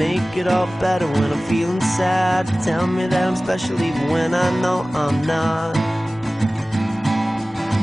make it all better when I'm feeling sad. Tell me that I'm special even when I know I'm not.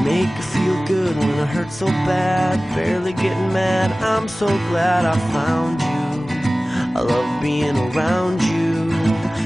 Make it feel good when it hurts so bad. Barely getting mad. I'm so glad I found you. I love being around you.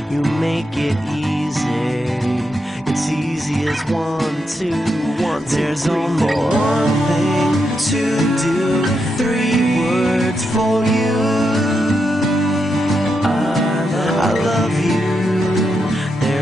You make it easy. It's easy as one, two, one, two, There's three, only four. one thing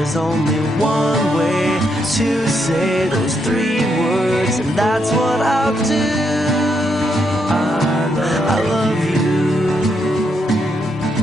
There's only one way to say those three words, and that's what I'll do. I love, you.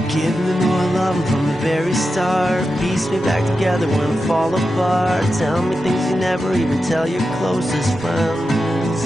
Give me more love from the very start. Piece me back together when I fall apart. Tell me things you never even tell your closest friends.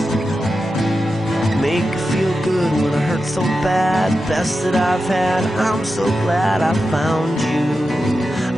Make me feel good when I hurt so bad. Best that I've had. I'm so glad I found you.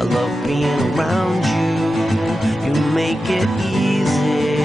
I love being around you. You make it easy.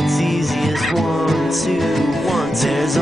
It's easy as one, two, one, two, There's